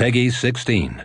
Peggy 16.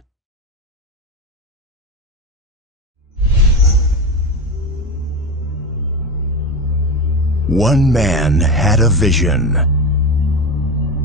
One man had a vision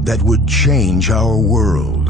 that would change our world.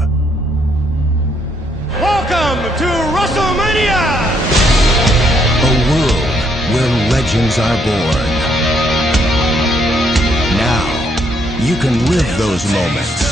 Welcome to WrestleMania! A world where legends are born. Now, you can live those moments.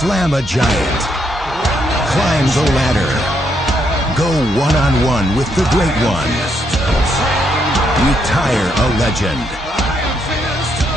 Slam a giant. Climb the ladder. Go one-on-one -on -one with the Great One. Retire a legend.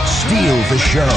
Steal the show.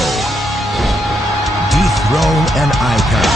Dethrone an icon.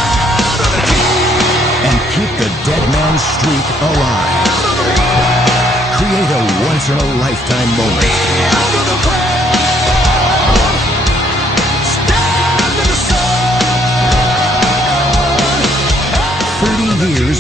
And keep the dead man's streak alive. Create a once-in-a-lifetime moment.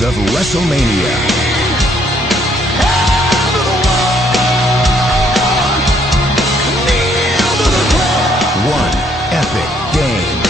Of WrestleMania. One epic game.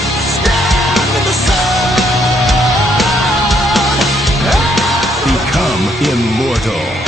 Become immortal.